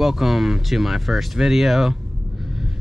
welcome to my first video.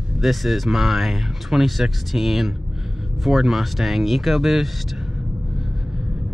This is my 2016 Ford Mustang EcoBoost.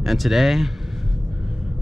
And today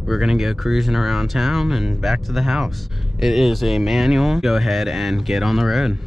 we're gonna go cruising around town and back to the house. It is a manual. Go ahead and get on the road.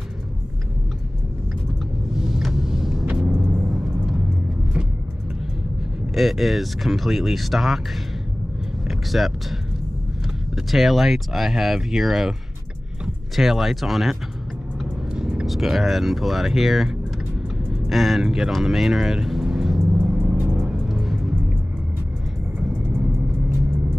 It is completely stock except the tail lights I have Euro tail lights on it. Let's go ahead and pull out of here and get on the main road.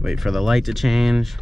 Wait for the light to change.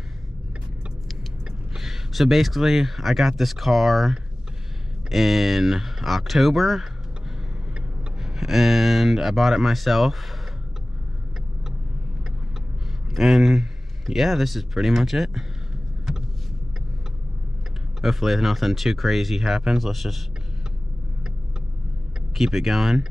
So basically, I got this car in October and I bought it myself. And yeah, this is pretty much it. Hopefully nothing too crazy happens. Let's just keep it going.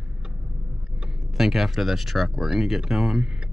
I think after this truck we're gonna get going.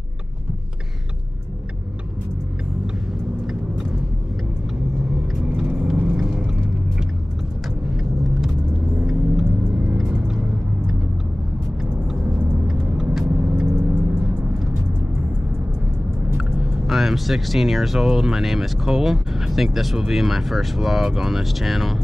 I am 16 years old. My name is Cole. I think this will be my first vlog on this channel.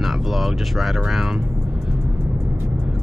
Not vlog, just ride around.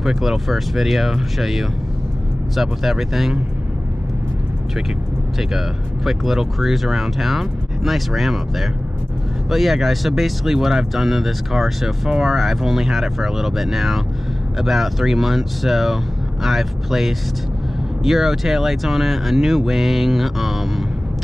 Quick little first video, show you what's up with everything. So we could take a quick little cruise around town. Nice Ram up there. But yeah guys, so basically what I've done to this car so far, I've only had it for a little bit now, about three months, so I've placed Euro taillights on it, a new wing, um,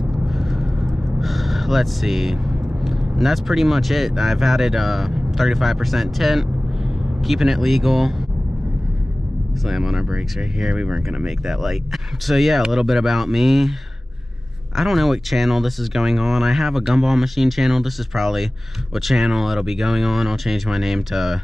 let's see. And that's pretty much it. I've added a 35% tint, keeping it legal. Slam on our brakes right here. We weren't gonna make that light. So yeah, a little bit about me. I don't know what channel this is going on. I have a gumball machine channel. This is probably what channel it'll be going on. I'll change my name to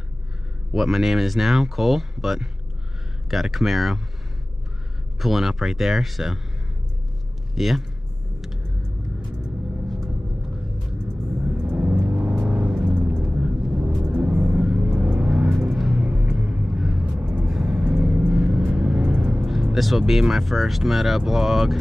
what my name is now, Cole, but got a Camaro pulling up right there so yeah. This will be my first moto blog.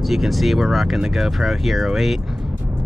As you can see we're rocking the GoPro Hero 8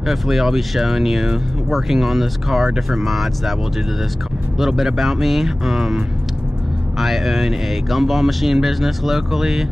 hopefully I'll be showing you working on this car different mods that we'll do to this car. A little bit about me. Um, I own a gumball machine business locally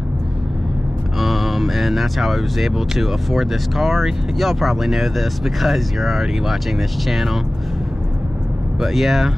um, and that's how I was able to afford this car. Y'all probably know this because you're already watching this channel. But yeah,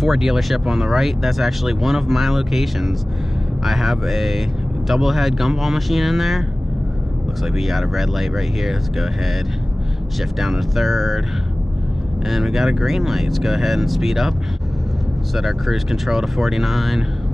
Ford dealership on the right, that's actually one of my locations. I have a double head gumball machine in there. Looks like we got a red light right here. Let's go ahead, shift down to third. And we got a green light. Let's go ahead and speed up. Set our cruise control to 49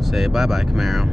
say bye-bye Camaro.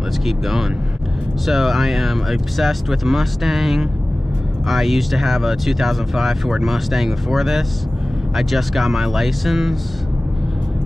Let's keep going. So I am obsessed with Mustang. I used to have a 2005 Ford Mustang before this. I just got my license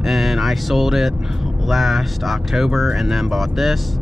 and I sold it last October and then bought this.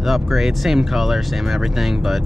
The upgrade, same color, same everything, but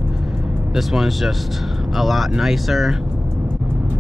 this one's just a lot nicer.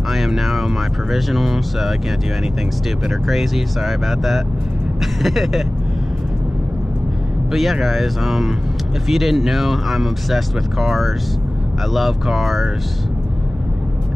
I am now on my provisional, so I can't do anything stupid or crazy. Sorry about that. but yeah, guys, um, if you didn't know, I'm obsessed with cars. I love cars.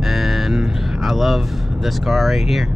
And I love this car right here.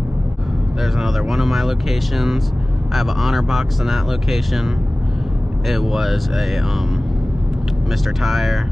There's another one of my locations. I have an honor box in that location. It was a um, Mr. Tire.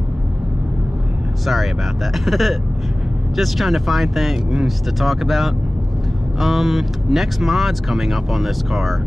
Sorry about that. just trying to find things to talk about. Um, next mod's coming up on this car.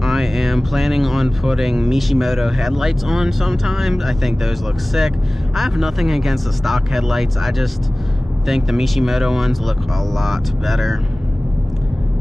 I am planning on putting Mishimoto headlights on sometimes. I think those look sick. I have nothing against the stock headlights. I just think the Mishimoto ones look a lot better.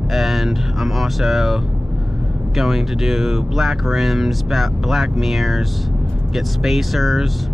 And I'm also going to do black rims, black mirrors, get spacers,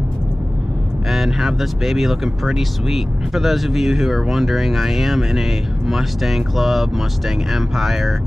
and have this baby looking pretty sweet. For those of you who are wondering, I am in a Mustang Club, Mustang Empire.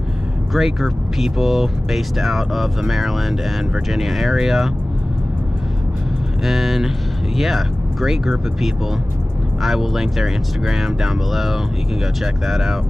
Great group of people based out of the Maryland and Virginia area. And yeah, great group of people. I will link their Instagram down below. You can go check that out.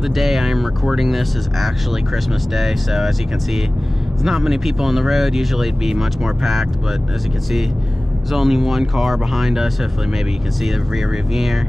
The day I am recording this is actually Christmas Day, so as you can see, there's not many people on the road. Usually it'd be much more packed, but as you can see, there's only one car behind us. Hopefully maybe you can see the rear view mirror.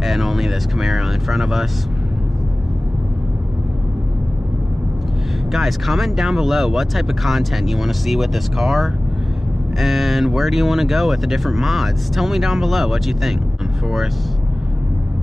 And only this Camaro in front of us. Guys, comment down below what type of content you want to see with this car and where do you want to go with the different mods? Tell me down below what you think. On fourth,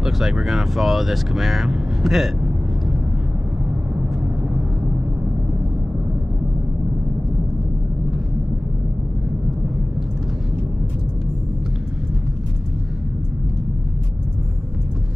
looks like we're gonna follow this Camaro. there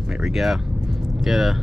we go. Get a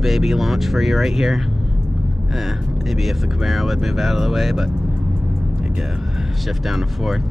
baby launch for you right here. Eh, maybe if the Camaro would move out of the way, but there you go shift down to fourth.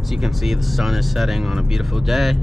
As you can see, the sun is setting on a beautiful day.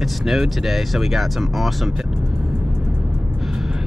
It snowed today, so we got some awesome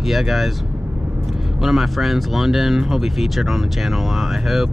Yeah, guys. One of my friends, London, will be featured on the channel a lot, I hope.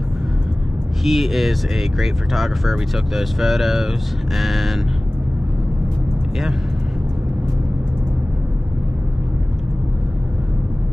He is a great photographer. We took those photos, and yeah.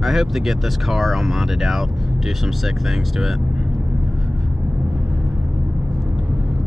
I hope to get this car all modded out, do some sick things to it.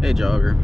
Hey, jogger.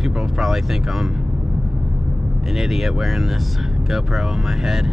People probably think I'm an idiot wearing this GoPro on my head.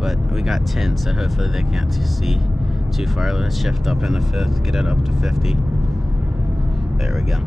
But we got tint, so hopefully they can't see too far. Let's shift up in the fifth, get it up to 50. There we go.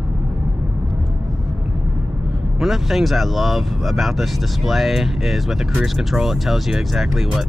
One of the things I love about this display is with the cruise control, it tells you exactly what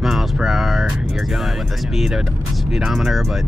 miles per hour you're going with the speed speedometer, but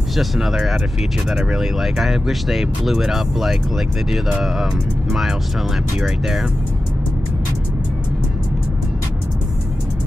it's just another added feature that I really like. I wish they blew it up like like they do the um, milestone lamp view right there.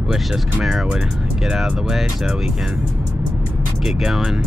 Wish this Camaro would get out of the way so we can get going.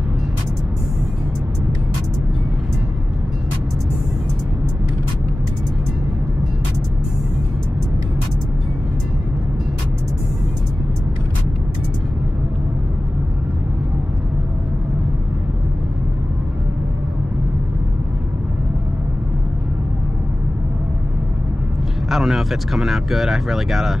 I don't know if it's coming out good. I've really got to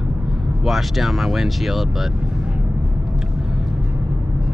wash down my windshield, but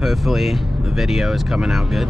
hopefully the video is coming out good.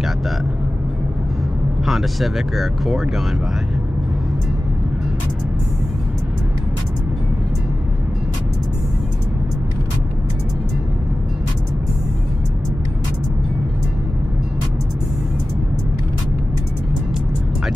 Got that Honda Civic or Accord going by.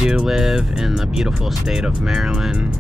Do live in the beautiful state of Maryland.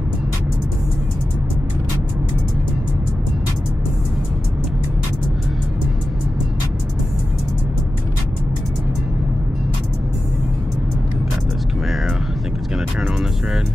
Got this Camaro. I think it's gonna turn on this road.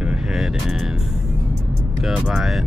Go ahead and go by it.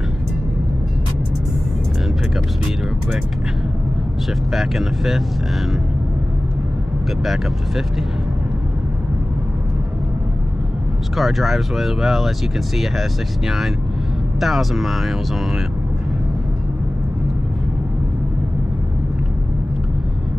And pick up speed real quick. Shift back in the fifth and get back up to 50. This car drives really well. As you can see, it has 69,000 miles on it.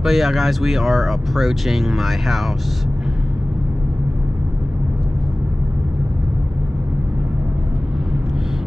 But yeah, guys, we are approaching my house.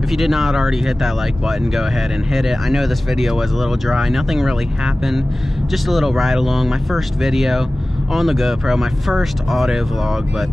If you did not already hit that like button, go ahead and hit it. I know this video was a little dry. Nothing really happened. Just a little ride along. My first video on the GoPro. My first auto vlog, but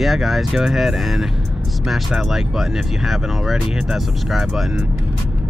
yeah guys go ahead and smash that like button if you haven't already. Hit that subscribe button.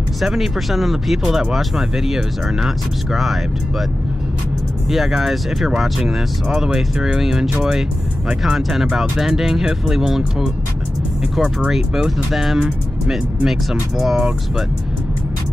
70% of the people that watch my videos are not subscribed but yeah guys if you're watching this all the way through and you enjoy my content about vending hopefully we'll inc incorporate both of them make some vlogs but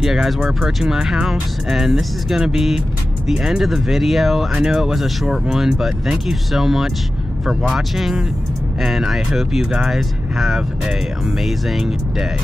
yeah guys we're approaching my house and this is gonna be the end of the video. I know it was a short one but thank you so much for watching, and I hope you guys have a amazing day.